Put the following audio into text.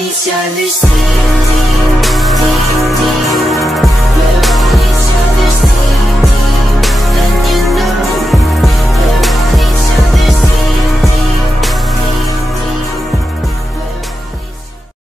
miss understanding